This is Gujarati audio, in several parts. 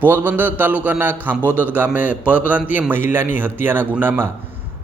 પોરબંદર તાલુકાના ખાંભોદર ગામે પરપ્રાંતીય મહિલાની હત્યાના ગુનામાં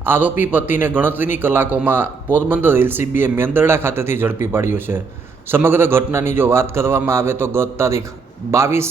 આરોપી પતિને ગણતરીની કલાકોમાં પોરબંદર એલસીબીએ મેંદરડા ખાતેથી ઝડપી પાડ્યો છે. સમગ્ર ઘટનાની જો વાત કરવામાં આવે તો ગત તારીખ બાવીસ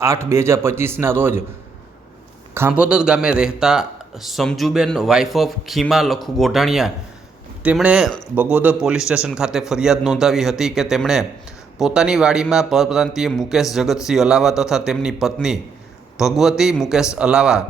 આઠ બે હજાર પચીસના રોજ ખાંભોદર ગામે રહેતા સમજુબેન વાઇફ ઓફ ખીમા લખુ ગોઢાણિયા તેમણે બગોદર પોલીસ સ્ટેશન ખાતે ફરિયાદ નોંધાવી હતી કે તેમણે પોતાની વાડીમાં પરપ્રાંતીય મુકેશ જગતસિંહ અલાવા તથા તેમની પત્ની ભગવતી મુકેશ અલાવા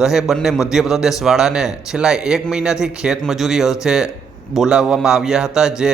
રહે બંને મધ્યપ્રદેશવાળાને છેલ્લા એક મહિનાથી ખેત મજૂરી અર્થે બોલાવવામાં આવ્યા હતા, જે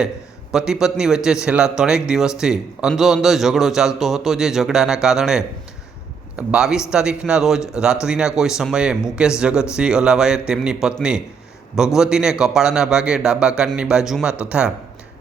પતિ પત્ની વચ્ચે છેલ્લા ત્રણેક દિવસથી અંદરો અંદર ઝઘડો ચાલતો હતો, જે ઝઘડાના કારણે બાવીસ તારીખના રોજ રાત્રિના કોઈ સમયે મુકેશ જગતસિંહ અલાવાએ તેમની પત્ની ભગવતીને કપાળના ભાગે ડાબા કાનની બાજુમાં તથા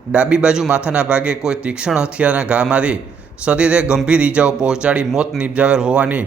ડાબી બાજુ માથાના ભાગે કોઈ તીક્ષ્ણ હથિયારના ઘા મારી શરીરે ગંભીર ઈજાઓ પહોંચાડી મોત નિપજાવેલ હોવાની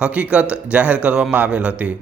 હકીકત જાહેર કરવામાં આવેલ હતી.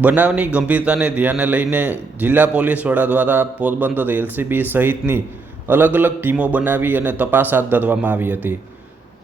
બનાવની ગંભીરતાને ધ્યાને લઈને જિલ્લા પોલીસ વડા દ્વારા પોરબંદર એલસીબી સહિતની અલગ અલગ ટીમો બનાવી અને તપાસ હાથ ધરવામાં આવી હતી.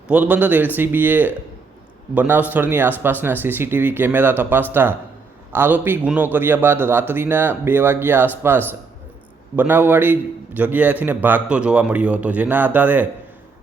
પોરબંદર એલસીબીએ બનાવ સ્થળની આસપાસના સીસીટીવી કેમેરા તપાસતા આરોપી ગુનો કર્યા બાદ રાત્રિના બે વાગ્યા આસપાસ બનાવવાળી જગ્યાએથી ને ભાગતો જોવા મળ્યો હતો. જેના આધારે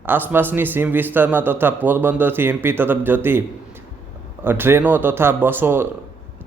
આસપાસની સીમ વિસ્તારમાં તથા પોરબંદરથી એમપી તરફ જતી ટ્રેનો તથા બસો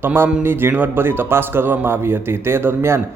તમામની ઝીણવટભરી તપાસ કરવામાં આવી હતી. તે દરમિયાન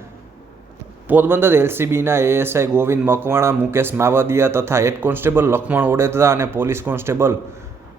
પોરબંદર એલસીબીના એએસઆઈ ગોવિંદ મકવાણા, મુકેશ માવદિયા તથા હેડ કોન્સ્ટેબલ લખમણ ઓડેદરા અને પોલીસ કોન્સ્ટેબલ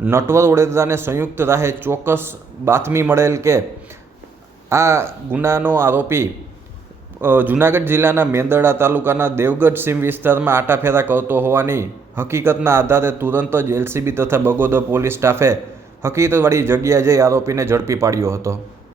નટવર ઓડેદરાને સંયુક્ત રાહે ચોક્કસ બાતમી મળેલ કે આ ગુનાનો આરોપી જુનાગઢ જિલ્લાના મેંદરડા તાલુકાના દેવગઢ સીમ વિસ્તારમાં આટાફેરા કરતો હોવાની હકીકતના આધારે તુરંત જ એલસીબી તથા બગોદર પોલીસ સ્ટાફે હકીકતવાળી જગ્યાએ જઈ આરોપીને ઝડપી પાડ્યો હતો.